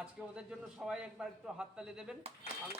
আজকে ওদের জন্য সবাই একবার একটু হাততালি দেবেন। আমি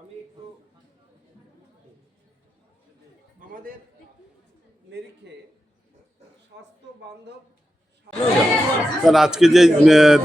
আমি একটু আমাদের নিরিখে স্বাস্থ্য বান্ধব স্যার আজকে যে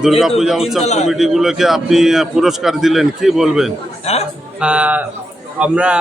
দুর্গা পূজা উৎসব কমিটিগুলোকে আপনি পুরস্কার দিলেন কি বলবেন? আমরা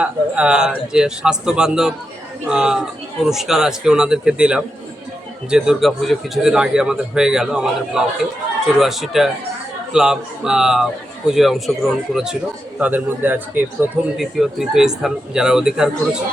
যে স্বাস্থ্য বান্ধব পুরস্কার আজকে ওনাদেরকে দিলাম যে দুর্গা পুজো কিছুদিন আগে আমাদের হয়ে গেল, আমাদের ব্লকে চুরাশিটা ক্লাব পুজোয় অংশগ্রহণ করেছিল। তাদের মধ্যে আজকে প্রথম, দ্বিতীয়, তৃতীয় স্থান যারা অধিকার করেছে,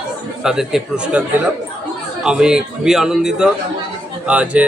তাদেরকে পুরস্কার দিলাম। আমি খুবই আনন্দিত যে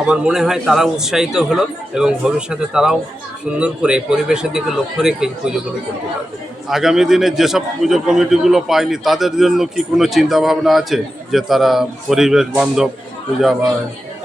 আমার মনে হয় তারা উৎসাহিত হলো এবং ভবিষ্যতে তারাও সুন্দর করে পরিবেশের দিকে লক্ষ্য রেখে এই পুজোগুলো করতে পারবে। আগামী দিনে যেসব পুজো কমিটিগুলো পায়নি, তাদের জন্য কি কোনো চিন্তা ভাবনা আছে? যে তারা পরিবেশ বান্ধব পূজা বা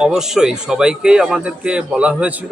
অবশ্যই, সবাইকেই আমাদেরকে বলা হয়েছিল।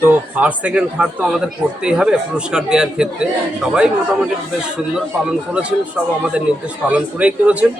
তো ফার্স্ট সেকেন্ড থার্ড তো আমাদের করতেই হবে পুরস্কার দেওয়ার ক্ষেত্রে। সবাই মোটামুটি বেশ সুন্দর পালন করেছেন, সব আমাদের নির্দেশ পালন করেই করেছেন।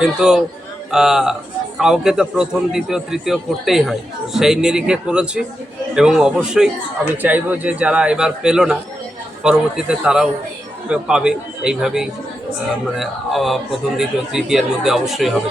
কিন্তু কাউকে তো প্রথম, দ্বিতীয়, তৃতীয় করতেই হয়। সেই নিরিখে করেছি এবং অবশ্যই আমি চাইব যে যারা এবার পেল না, পরবর্তীতে তারাও পাবে। এইভাবেই মানে প্রথম, দ্বিতীয়, তৃতীয়ের মধ্যে অবশ্যই হবে।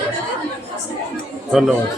ধন্যবাদ।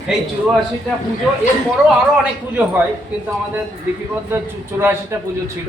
এই চুরাশিটা পুজো, এরপরও আরও অনেক পুজো হয়, কিন্তু আমাদের লিপিবদ্ধ চুরাশিটা পুজো ছিল।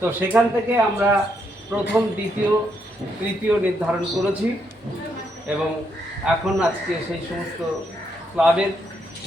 তো সেখান থেকে আমরা প্রথম, দ্বিতীয়, তৃতীয় নির্ধারণ করেছি এবং এখন আজকে সেই সমস্ত ক্লাবের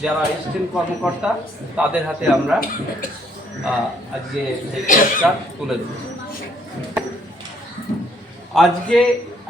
যারা স্টেম কর্মকর্তা, তাদের হাতে আমরা আজকে এই পুরস্কার তুলে দেব। আজকে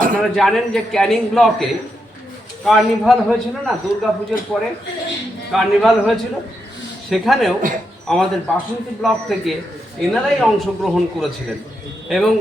আপনারা জানেন যে ক্যানিং ব্লকে কার্নিভাল হয়েছিল না, দুর্গা পুজোর পরে কার্নিভাল হয়েছিল। সেখানেও আমাদের বাসন্তী ব্লক থেকে এনারাই অংশগ্রহণ করেছিলেন এবং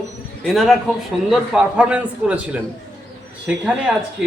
এনারা খুব সুন্দর পারফরমেন্স করেছিলেন। সেখানে আজকে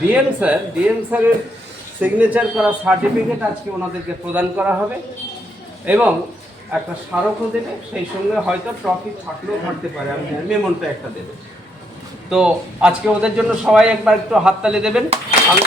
ডিএম স্যার, ডিএম স্যারের সিগনেচার করা সার্টিফিকেট আজকে ওনাদেরকে প্রদান করা হবে এবং একটা স্মারকও দেবে, সেই সঙ্গে হয়তো ট্রফি থাকলেও থাকতে পারে। আমি মেমনটা একটা দেবে। তো আজকে ওদের জন্য সবাই একবার একটু হাততালি দেবেন। আমি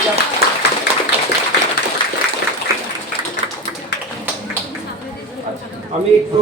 আমি একটু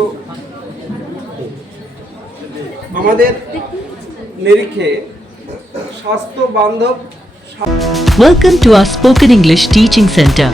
আমাদের নিরিখে স্বাস্থ্য বান্ধব Welcome to our spoken English teaching center,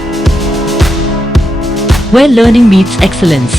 where learning meets excellence.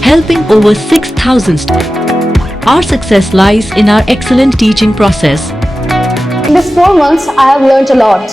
Helping over 6,000 st- Our success lies in our excellent teaching process. In these four months, I have learned a lot.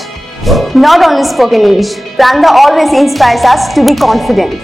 Not only spoken English, Pranda always inspires us to be confident.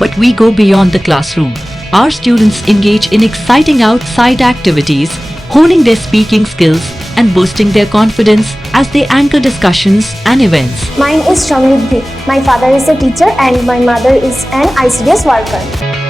But we go beyond the classroom. Our students engage in exciting outside activities, honing their speaking skills and boosting their confidence as they anchor discussions and events. Mine is Shamridhi. My father is a teacher and my mother is an ICDS worker.